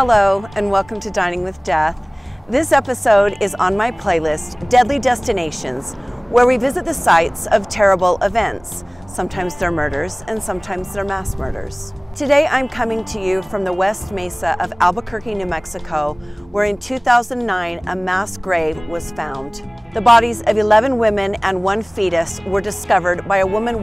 Hello, and welcome to Dining with Death. This episode is on my playlist, Deadly Destinations, where we visit the sites of terrible events. Sometimes they're murders, and sometimes they're mass murders. Today I'm coming to you from the West Mesa of Albuquerque, New Mexico, where in 2009 a mass grave was found. The bodies of 11 women and one fetus were discovered by a woman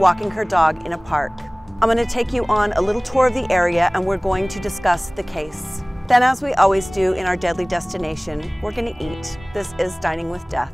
walking her dog in a park. I'm going to take you on a little tour of the area and we're going to discuss the case. Then, as we always do in our deadly destination, we're going to eat. This is Dining with Death.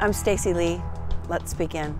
I'm Stacy Lee. Let's begin.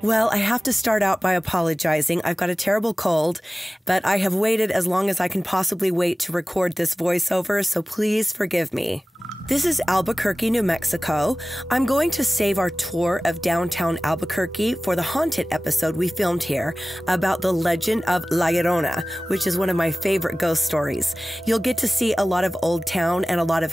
Well, I have to start out by apologizing. I've got a terrible cold, but I have waited as long as I can possibly wait to record this voiceover, so please forgive me. This is Albuquerque, New Mexico. I'm going to save our tour of downtown Albuquerque for the haunted episode we filmed here about the legend of La Llorona, which is one of my favorite ghost stories. You'll get to see a lot of old town and a lot of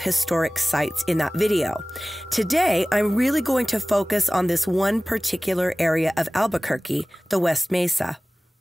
historic sites in that video. Today, I'm really going to focus on this one particular area of Albuquerque, the West Mesa.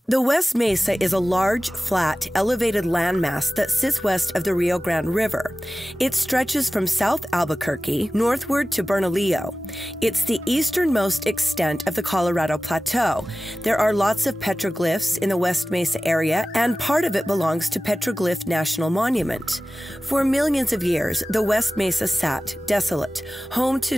The West Mesa is a large, flat, elevated landmass that sits west of the Rio Grande River. It stretches from South Albuquerque northward to Bernalillo. It's the easternmost extent of the Colorado Plateau. There are lots of petroglyphs in the West Mesa area, and part of it belongs to Petroglyph National Monument. For millions of years, the West Mesa sat desolate, home to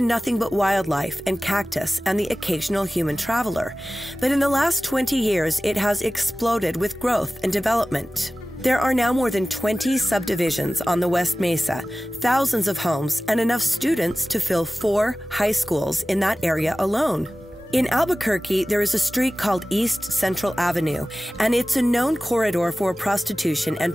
nothing but wildlife and cactus and the occasional human traveler. But in the last 20 years, it has has exploded with growth and development. There are now more than 20 subdivisions on the West Mesa, thousands of homes, and enough students to fill four high schools in that area alone. In Albuquerque, there is a street called East Central Avenue, and it's a known corridor for prostitution and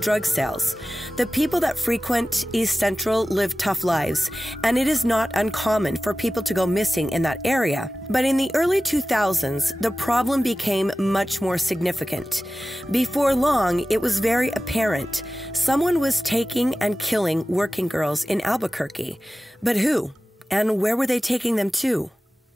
drug sales. The people that frequent East Central live tough lives, and it is not uncommon for people to go missing in that area. But in the early 2000s, the problem became much more significant. Before long, it was very apparent someone was taking and killing working girls in Albuquerque. But who? And where were they taking them to?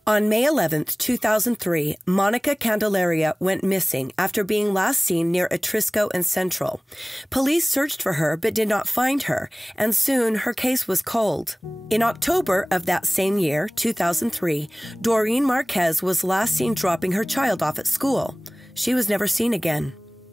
On May 11, 2003, Monica Candelaria went missing after being last seen near Atrisco and Central. Police searched for her but did not find her, and soon her case was cold. In October of that same year, 2003, Doreen Marquez was last seen dropping her child off at school. She was never seen again.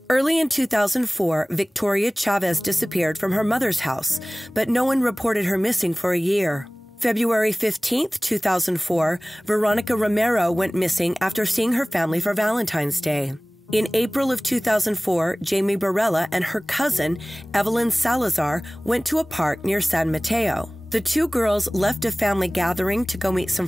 Early in 2004, Victoria Chavez disappeared from her mother's house, but no one reported her missing for a year. February 15, 2004, Veronica Romero went missing after seeing her family for Valentine's Day. In April of 2004, Jamie Barela and her cousin, Evelyn Salazar, went to a park near San Mateo. The two girls left a family gathering to go meet some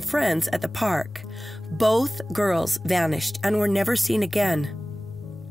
friends at the park. Both girls vanished and were never seen again.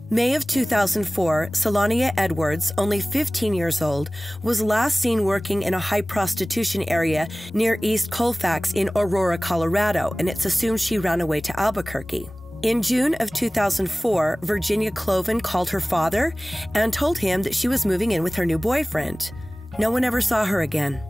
May of 2004, Syllannia Edwards, only 15 years old, was last seen working in a high prostitution area near East Colfax in Aurora, Colorado, and it's assumed she ran away to Albuquerque. In June of 2004, Virginia Cloven called her father and told him that she was moving in with her new boyfriend. No one ever saw her again.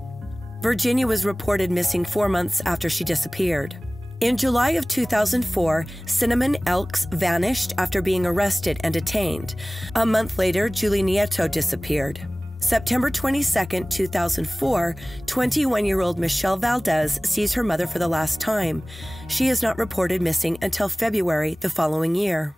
Virginia was reported missing four months after she disappeared. In July of 2004, Cinnamon Elks vanished after being arrested and detained. A month later, Julie Nieto disappeared. September 22, 2004, 21 year old Michelle Valdez sees her mother for the last time. She is not reported missing until February the following year.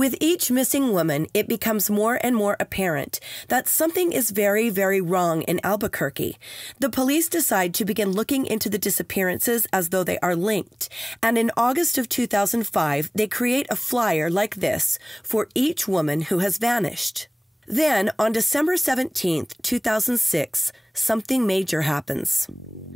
With each missing woman, it becomes more and more apparent that something is very, very wrong in Albuquerque. The police decide to begin looking into the disappearances as though they are linked. And in August of 2005, they create a flyer like this for each woman who has vanished. Then, on December 17, 2006, something major happens.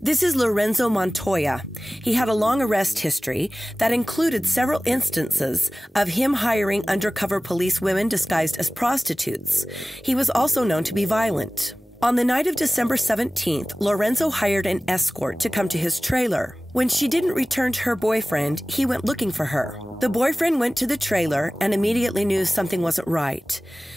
This is Lorenzo Montoya. He had a long arrest history that included several instances of him hiring undercover police women disguised as prostitutes. He was also known to be violent. On the night of December 17th, Lorenzo hired an escort to come to his trailer. When she didn't return to her boyfriend, he went looking for her. The boyfriend went to the trailer and immediately knew something wasn't right.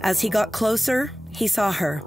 As he got closer, he saw her.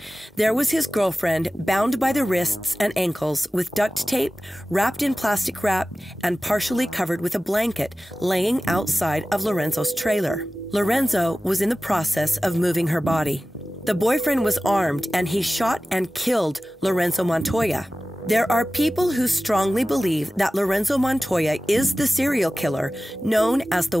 There was his girlfriend, bound by the wrists and ankles with duct tape, wrapped in plastic wrap, and partially covered with a blanket, laying outside of Lorenzo's trailer. Lorenzo was in the process of moving her body. The boyfriend was armed and he shot and killed Lorenzo Montoya. There are people who strongly believe that Lorenzo Montoya is the serial killer known as the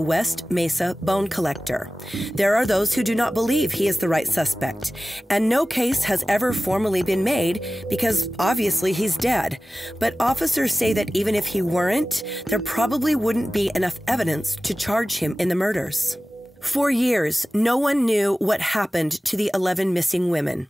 West Mesa Bone Collector. There are those who do not believe he is the right suspect, and no case has ever formally been made because obviously he's dead. But officers say that even if he weren't, there probably wouldn't be enough evidence to charge him in the murders. For years, no one knew what happened to the 11 missing women.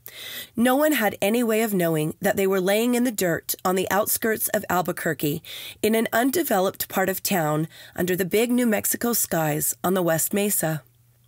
No one had any way of knowing that they were laying in the dirt on the outskirts of Albuquerque in an undeveloped part of town under the big New Mexico skies on the West Mesa.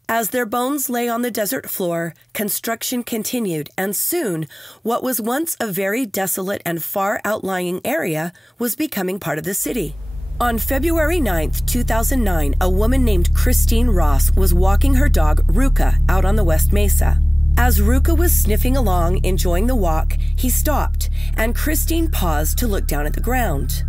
As their bones lay on the desert floor, construction continued, and soon what was once a very desolate and far outlying area was becoming part of the city. On February 9, 2009, a woman named Christine Ross was walking her dog Ruka out on the West Mesa. As Ruka was sniffing along, enjoying the walk, he stopped, and Christine paused to look down at the ground.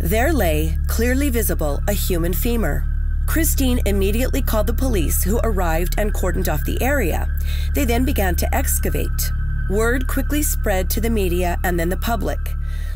There lay, clearly visible, a human femur. Christine immediately called the police, who arrived and cordoned off the area. They then began to excavate. Word quickly spread to the media and then the public.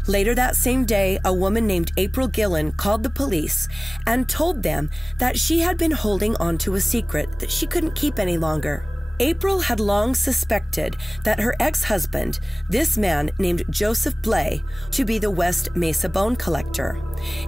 Later that same day, a woman named April Gillen called the police and told them that she had been holding onto a secret that she couldn't keep any longer. April had long suspected that her ex husband, this man named Joseph Blea, to be the West Mesa bone collector.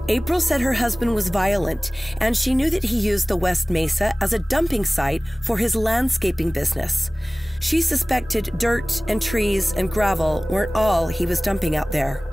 April said her husband was violent, and she knew that he used the West Mesa as a dumping site for his landscaping business. She suspected dirt and trees and gravel weren't all he was dumping out there.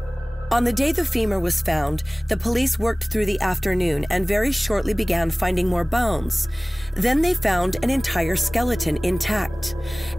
On the day the femur was found, the police worked through the afternoon and very shortly began finding more bones. Then they found an entire skeleton intact.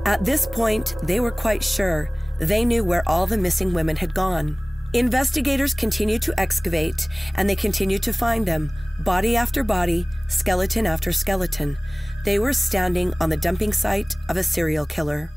At this point, they were quite sure they knew where all the missing women had gone. Investigators continued to excavate and they continued to find them, body after body, skeleton after skeleton. They were standing on the dumping site of a serial killer.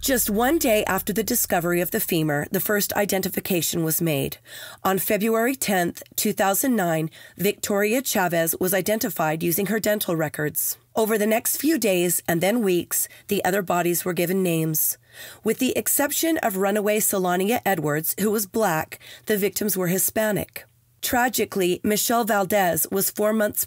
Just one day after the discovery of the femur, the first identification was made. On February 10, 2009, Victoria Chavez was identified using her dental records. Over the next few days and then weeks, the other bodies were given names. With the exception of runaway Syllannia Edwards, who was black, the victims were Hispanic. Tragically, Michelle Valdez was four months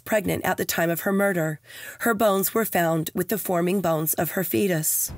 pregnant at the time of her murder. Her bones were found with the forming bones of her fetus.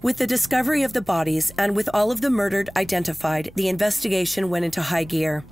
With the discovery of the bodies and with all of the murdered identified, the investigation went into high gear.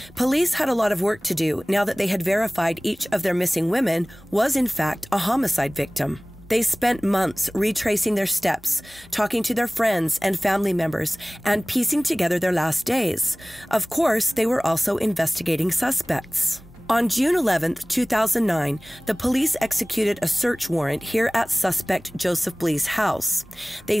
Police had a lot of work to do now that they had verified each of their missing women was, in fact, a homicide victim. They spent months retracing their steps, talking to their friends and family members, and piecing together their last days. Of course, they were also investigating suspects. On June 11, 2009, the police executed a search warrant here at suspect Joseph Blea's house. They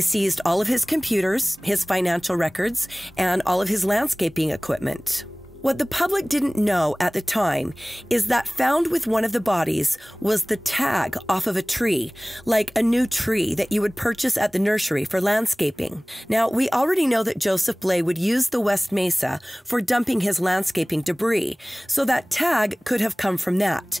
seized all of his computers, his financial records, and all of his landscaping equipment. What the public didn't know at the time is that found with one of the bodies was the tag off of a tree, like a new tree that you would purchase at the nursery for landscaping. Now, we already know that Joseph Blea would use the West Mesa for dumping his landscaping debris, so that tag could have come from that.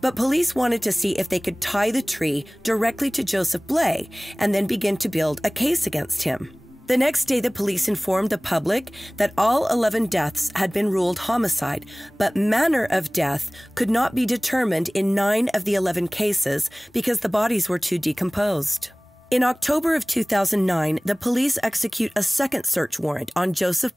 But police wanted to see if they could tie the tree directly to Joseph Blea and then begin to build a case against him. The next day, the police informed the public that all 11 deaths had been ruled homicide, but manner of death could not be determined in nine of the 11 cases because the bodies were too decomposed. In October of 2009, the police execute a second search warrant on Joseph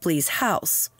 Blea's house.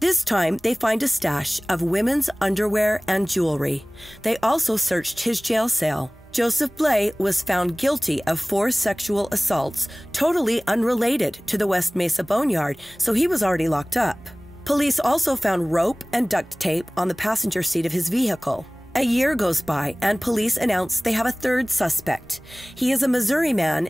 This time, they find a stash of women's underwear and jewelry. They also searched his jail cell. Joseph Blea was found guilty of four sexual assaults, totally unrelated to the West Mesa Boneyard, so he was already locked up. Police also found rope and duct tape on the passenger seat of his vehicle. A year goes by, and police announce they have a third suspect. He is a Missouri man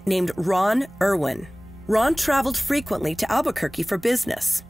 named Ron Irwin. Ron traveled frequently to Albuquerque for business.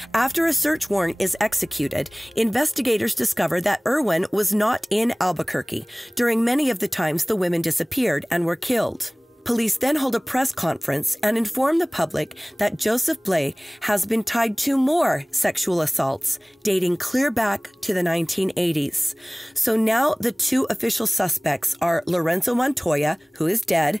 After a search warrant is executed, investigators discover that Irwin was not in Albuquerque during many of the times the women disappeared and were killed. Police then hold a press conference and inform the public that Joseph Blea has been tied to more sexual assaults dating clear back to the 1980s. So now the two official suspects are Lorenzo Montoya, who is dead,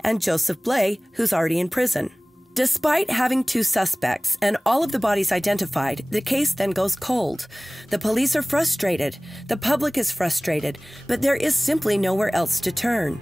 and Joseph Blea, who's already in prison. Despite having two suspects and all of the bodies identified, the case then goes cold. The police are frustrated, the public is frustrated, but there is simply nowhere else to turn.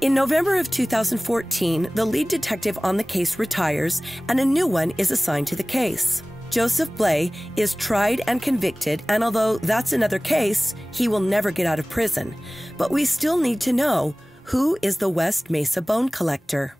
In November of 2014, the lead detective on the case retires and a new one is assigned to the case. Joseph Blea is tried and convicted, and although that's another case, he will never get out of prison. But we still need to know who is the West Mesa bone collector?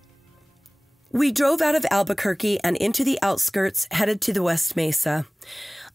We drove out of Albuquerque and into the outskirts, headed to the West Mesa.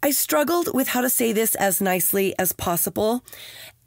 I struggled with how to say this as nicely as possible.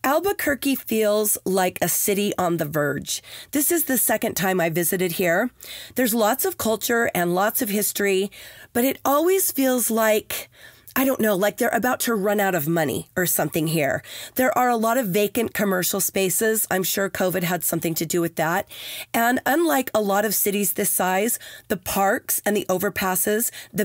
Albuquerque feels like a city on the verge. This is the second time I visited here. There's lots of culture and lots of history, but it always feels like I don't know, like they're about to run out of money or something here. There are a lot of vacant commercial spaces. I'm sure COVID had something to do with that. And unlike a lot of cities this size, the parks and the overpasses, the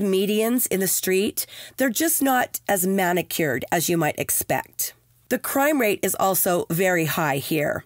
medians in the street, they're just not as manicured as you might expect. The crime rate is also very high here.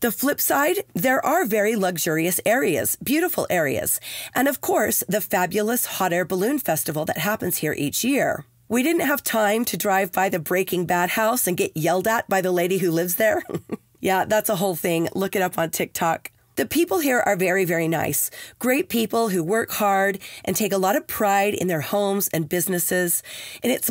The flip side, there are very luxurious areas, beautiful areas, and of course, the fabulous hot air balloon festival that happens here each year. We didn't have time to drive by the Breaking Bad house and get yelled at by the lady who lives there. yeah, that's a whole thing. Look it up on TikTok. The people here are very, very nice. Great people who work hard and take a lot of pride in their homes and businesses. And it's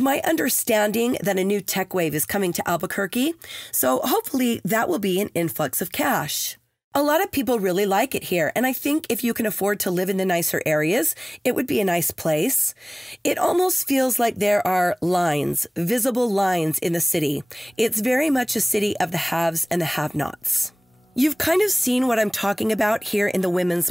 my understanding that a new tech wave is coming to Albuquerque. So hopefully that will be an influx of cash. A lot of people really like it here, and I think if you can afford to live in the nicer areas, it would be a nice place. It almost feels like there are lines, visible lines in the city. It's very much a city of the haves and the have nots. You've kind of seen what I'm talking about here in the Women's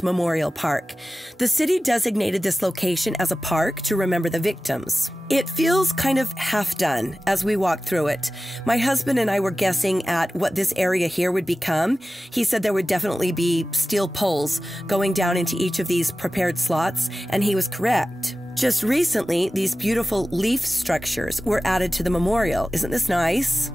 Memorial Park. The city designated this location as a park to remember the victims. It feels kind of half done as we walk through it. My husband and I were guessing at what this area here would become. He said there would definitely be steel poles going down into each of these prepared slots, and he was correct. Just recently, these beautiful leaf structures were added to the memorial. Isn't this nice?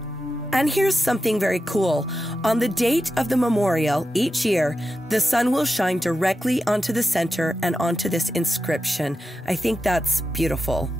And here's something very cool. On the date of the memorial, each year, the sun will shine directly onto the center and onto this inscription. I think that's beautiful.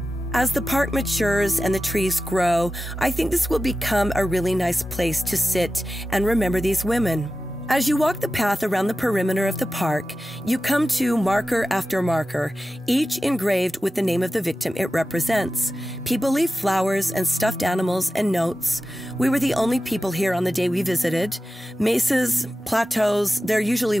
As the park matures and the trees grow, I think this will become a really nice place to sit and remember these women. As you walk the path around the perimeter of the park, you come to marker after marker, each engraved with the name of the victim it represents. People leave flowers and stuffed animals and notes. We were the only people here on the day we visited. Mesas, plateaus, they're usually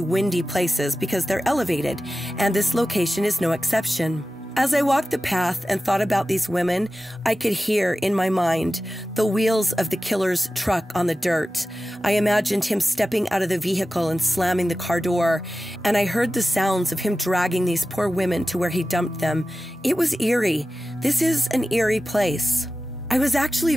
windy places because they're elevated, and this location is no exception. As I walked the path and thought about these women, I could hear in my mind the wheels of the killer's truck on the dirt. I imagined him stepping out of the vehicle and slamming the car door, and I heard the sounds of him dragging these poor women to where he dumped them. It was eerie. This is an eerie place. I was actually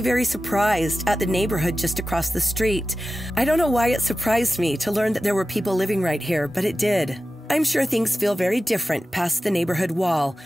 very surprised at the neighborhood just across the street. I don't know why it surprised me to learn that there were people living right here, but it did. I'm sure things feel very different past the neighborhood wall,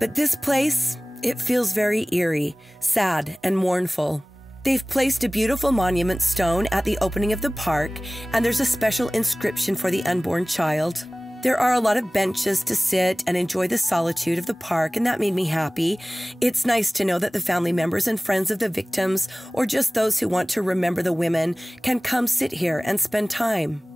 but this place, it feels very eerie, sad, and mournful. They've placed a beautiful monument stone at the opening of the park, and there's a special inscription for the unborn child. There are a lot of benches to sit and enjoy the solitude of the park, and that made me happy. It's nice to know that the family members and friends of the victims, or just those who want to remember the women, can come sit here and spend time.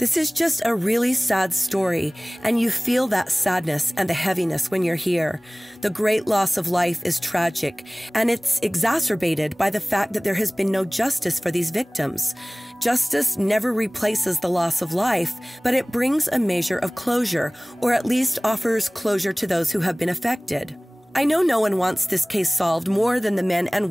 This is just a really sad story, and you feel that sadness and the heaviness when you're here. The great loss of life is tragic, and it's exacerbated by the fact that there has been no justice for these victims. Justice never replaces the loss of life, but it brings a measure of closure, or at least offers closure to those who have been affected. I know no one wants this case solved more than the men and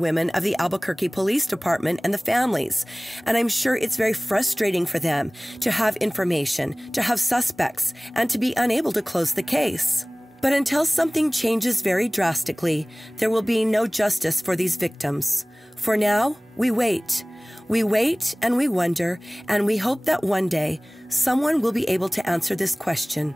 women of the Albuquerque Police Department and the families. And I'm sure it's very frustrating for them to have information, to have suspects, and to be unable to close the case. But until something changes very drastically, there will be no justice for these victims. For now, we wait. We wait and we wonder, and we hope that one day someone will be able to answer this question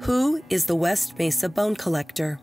Who is the West Mesa bone collector?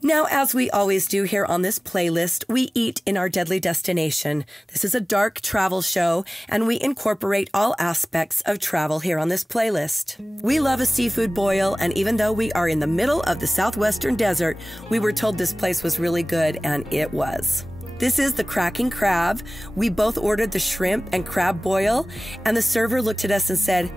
Now, as we always do here on this playlist, we eat in our deadly destination. This is a dark travel show, and we incorporate all aspects of travel here on this playlist. We love a seafood boil, and even though we are in the middle of the southwestern desert, we were told this place was really good, and it was. This is the cracking crab. We both ordered the shrimp and crab boil, and the server looked at us and said,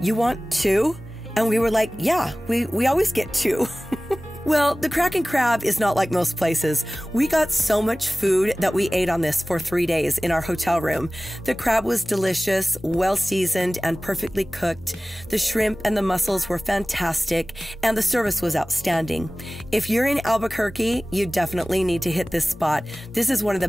You want two? And we were like, Yeah, we, we always get two. Well, the Kraken Crab is not like most places. We got so much food that we ate on this for three days in our hotel room. The crab was delicious, well seasoned, and perfectly cooked. The shrimp and the mussels were fantastic, and the service was outstanding. If you're in Albuquerque, you definitely need to hit this spot. This is one of the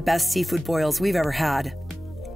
best seafood boils we've ever had.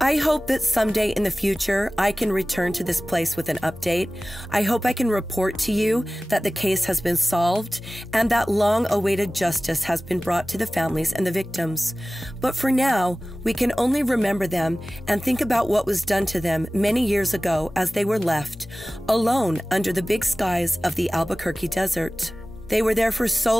I hope that someday in the future I can return to this place with an update. I hope I can report to you that the case has been solved and that long awaited justice has been brought to the families and the victims. But for now, we can only remember them and think about what was done to them many years ago as they were left alone under the big skies of the Albuquerque desert. They were there for so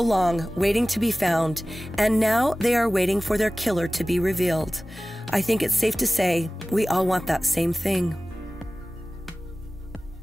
long, waiting to be found, and now they are waiting for their killer to be revealed. I think it's safe to say we all want that same thing.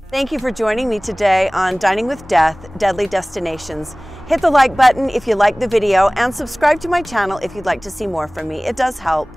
Thank you for joining me today on Dining with Death Deadly Destinations. Hit the like button if you like the video and subscribe to my channel if you'd like to see more from me. It does help.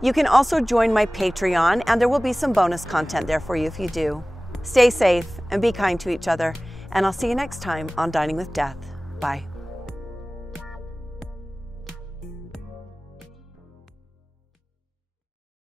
You can also join my Patreon, and there will be some bonus content there for you if you do. Stay safe and be kind to each other, and I'll see you next time on Dining with Death. Bye.